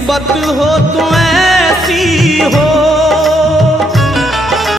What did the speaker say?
मुसीबत हो तुम्हें।